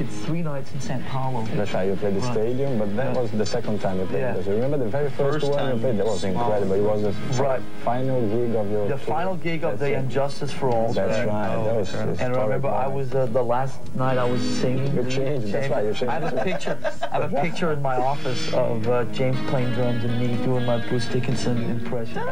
did three nights in Sao Paulo. That's right, you played the Right. stadium, but that Yeah. was the second time you played Yeah. it. So remember the very first, First one you played? That was incredible. It was the Right. final gig of your The tour. final gig of That's the it. And Justice for All. That's Right. right. Oh, that was okay. a And historic remember, I was uh, the last night I was singing. You the changed, that's right, you changed. I have a picture. I have a picture in my office of uh, James playing drums and me doing my Bruce Dickinson impression.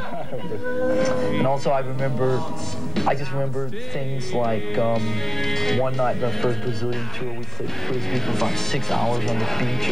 and also, I remember, I just remember things like um, one night, the first Brazilian tour, we played frisbee for about six hours on the beach.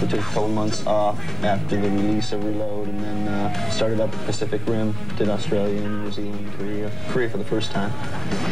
We took a couple months off after the release of Reload and then uh, started up Pacific Rim, did Australia, New Zealand, Korea. Korea for the first time.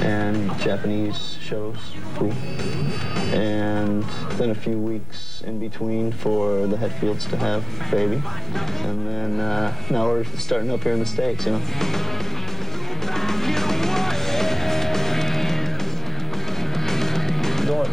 And Japanese shows, cool. And then a few weeks in between for the Hetfields to have baby. And then uh, now we're starting up here in the States, you know.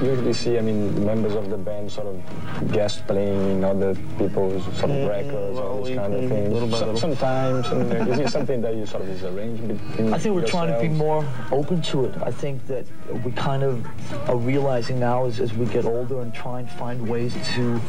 Usually see, I mean, members of the band sort of guest playing in other people's sort of records well, or these kind mm, of things. little little. Sometimes, uh, is it something that you sort of is arranged between I think we're trying to be more open to it. I think that we kind of are realizing now as, as we get older and try and find ways to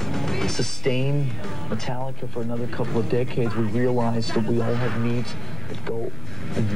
sustain Metallica for another couple of decades, we realize that we all have needs that go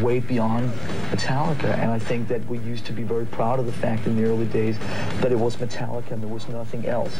way beyond Metallica. And I think that we used to be very proud of the fact in the early days that it was Metallica and there was nothing else.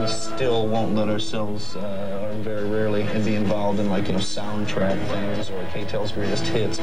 We still won't let ourselves, uh, or very rarely, be involved in like, you know, soundtrack things or K-Tel's greatest hits.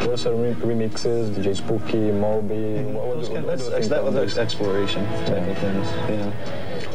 There were some re- remixes, DJ Spooky, Moby. What, what, Those do- kind what of, do that's, that was exploration type of things, yeah.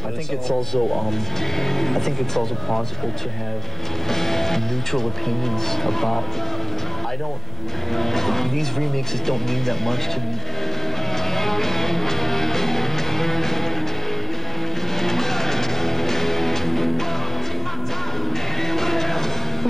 I think it's also um, I think it's also possible to have neutral opinions about. I don't. These remixes don't mean that much to me.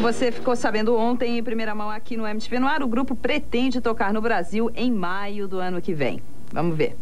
Você ficou sabendo ontem, em primeira mão aqui no MTV no ar, o grupo pretende tocar no Brasil em maio do ano que vem. Vamos ver.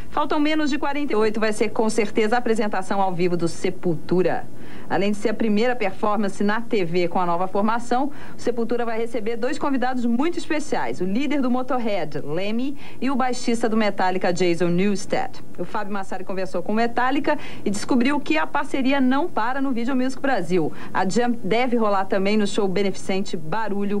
Faltam menos de 48, vai ser com certeza a apresentação ao vivo do Sepultura. Além de ser a primeira performance na TV com a nova formação, o Sepultura vai receber dois convidados muito especiais: o líder do Motorhead, Lemmy, e o baixista do Metallica, Jason Newsted. O Fábio Massari conversou com o Metallica e descobriu que a parceria não para no Video Music Brasil. A Jump deve rolar também no show beneficente Barulho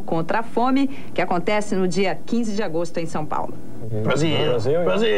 contra a Fome, que acontece no dia 15 de agosto em São Paulo. Brasil! Brasil, yeah. Brasil!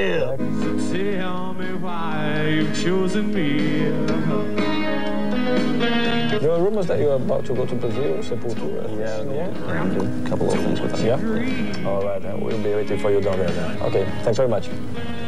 There are rumors that you're about to go to Brazil, Sepultura. Yeah, yeah. a couple of things with them. Yeah? All right, we'll be waiting for you down there then. Okay, thanks very much.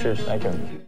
Cheers. Thank you.